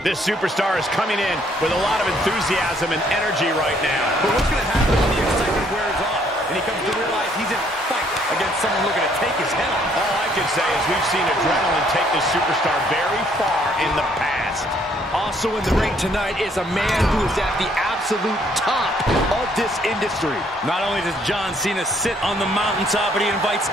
This superstar is coming in with a lot of enthusiasm and energy right now. But what's going to happen when the excitement wears off and he comes to realize he's in a fight against someone looking to take his head off? All I can say is we've seen adrenaline take this superstar very far in the past. Also in the ring tonight is a man who is at the absolute top of this industry. Not only does John Cena sit on the mountaintop, but he invites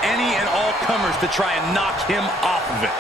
any and all comers to try and knock him off of it.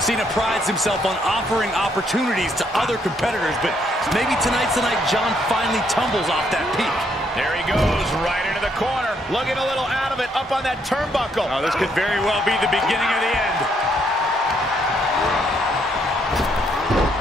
Cena prides himself on offering opportunities to other competitors, but maybe tonight's the night John finally tumbles off that peak. There he goes, right into the corner. Looking a little out of it, up on that turnbuckle. Oh, this could very well be the beginning of the end.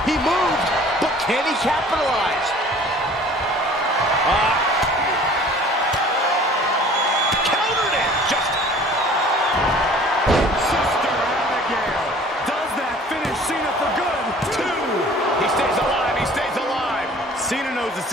He moved, but can he capitalize?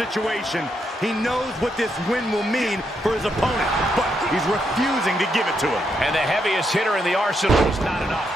Situation. He knows what this win will mean for his opponent, but he's refusing to give it to him. And the heaviest hitter in the arsenal was not enough.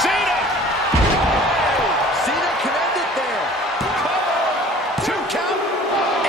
Cena! Cena can end it there. Two count,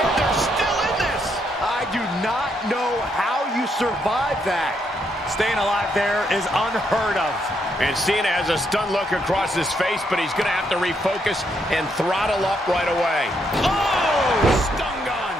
and they're still in this. I do not know how you survive that. Staying alive there is unheard of. And Cena has a stunned look across his face, but he's going to have to refocus and throttle up right away. Oh! Stun gun!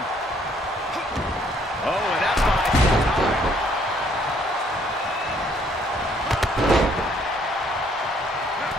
Oh, and that buys some time.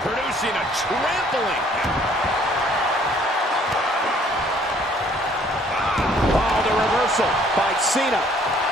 Producing a trampling. Oh, the reversal by Cena. Cena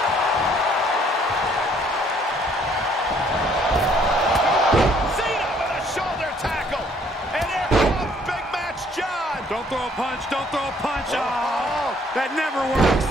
Don't throw a punch, don't throw a punch. Oh. Oh, that never works.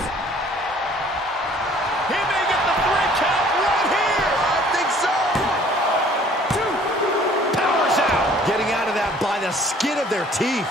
He may get the three count right here. I think so. Powers out. Getting out of that by the skin of their teeth.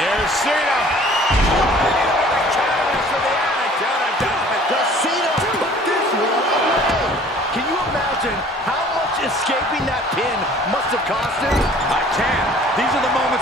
Here's Cena.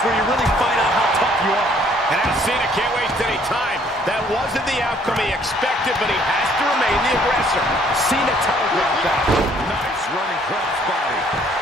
Moments where you really find out how tough you are. And now Cena can't waste any time. That wasn't the outcome he expected, but he has to remain the aggressor. Cena telegraphed that. Nice running crossbody.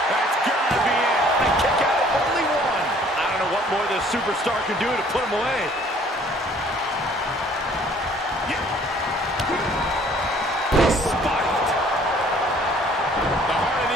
That's gotta be it. A kick out, only one. I don't know what more this superstar can do to put him away. Spiked. The heart of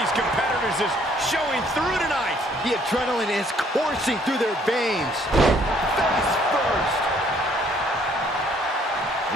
is showing through tonight. The adrenaline is coursing through their veins. Face first.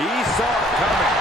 He saw it coming.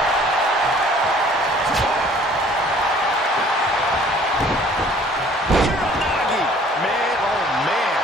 Man, oh man.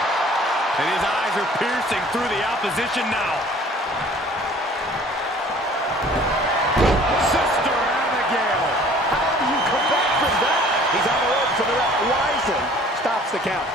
And his eyes are piercing through the opposition now. Stops the count.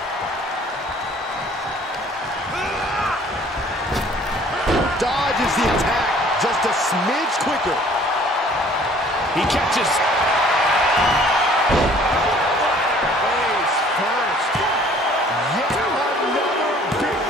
Dodges the attack just a smidge quicker. He catches. Face first. Yet another big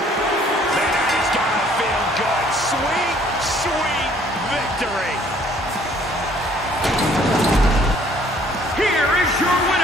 Man, he's gotta feel good. Sweet, sweet victory. Here is your winner,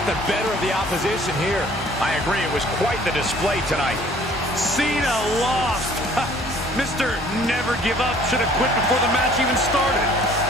got the better of the opposition here. I agree, it was quite the display tonight. Cena lost. Mr. Never Give Up should have quit before the match even started.